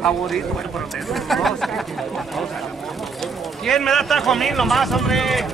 favorito. ¿Quién me da tajo a mí nomás, hombre?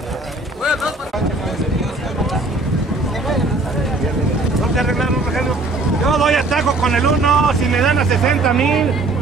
¿No? Yo doy atajo con el uno si me dan a 60 mil.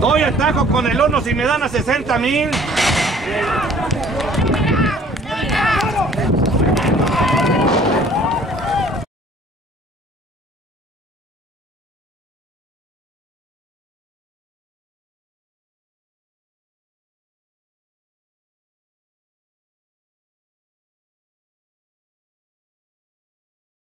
Doy atajo con el uno si me dan a 60 mil.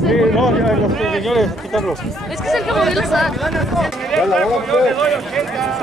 Sí, no, ya los señores, quitarlos. Es que es el que movió la SAT. Yo le doy 80.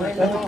Eso,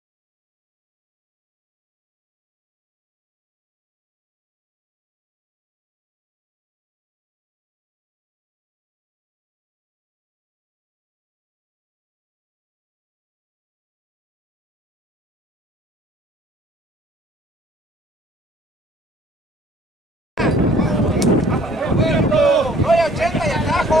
eso. Doy 80 y atajo.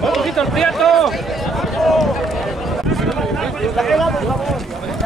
Poquito el prieto. Yo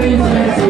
Please, let's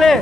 ¡Eh!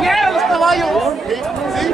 ¡Quiero los caballos! ¿Sí?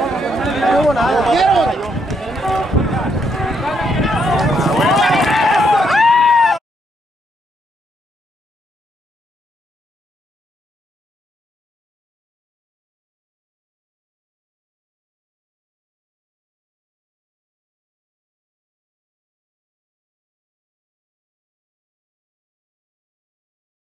No hubo nada.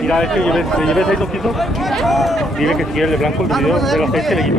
Mira, es que llevé, le llevé seis loquitos. Dile que si quiere el blanco el video de los seis que le llevé.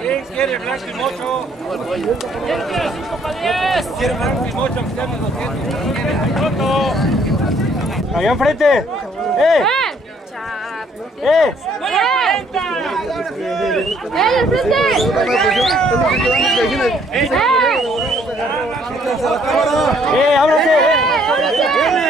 ¿Quién quiere blanco y mocho? ¿Quién quiere 5 para 10? ¿Quiere blanco y mocho? Que sean los 200. Allá enfrente. ¡Eh! ¡Eh! ¡Eh, al frente! ¡Eh! ¡Eh! ¡Ábrate! ¡Eh!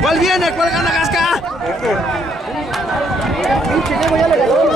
¿Cuál viene? ¿Cuál gana Gasca? ¡Dali!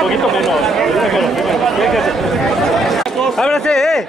Poquito menos. ¡Ábrase, eh!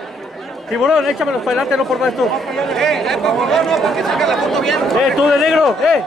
Tiburón, échamelos para adelante, no por más tú. ¡Eh! ¡Eh, por favor, no! Para que saque la foto bien. ¡Eh, tú de negro! ¡Eh!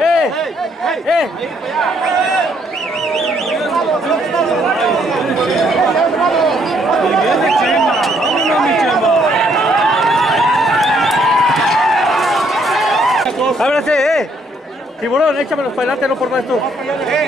¡Eh! ¡Eh! ¡Ábrase, Tiburón, échamelos para adelante, no por más tú. Eh,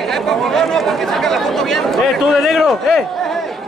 eh, por favor, no, porque saca la foto bien. Eh, tú de negro, eh.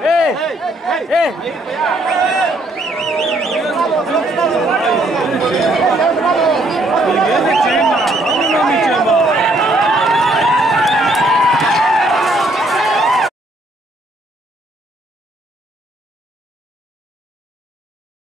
Eh, eh. eh.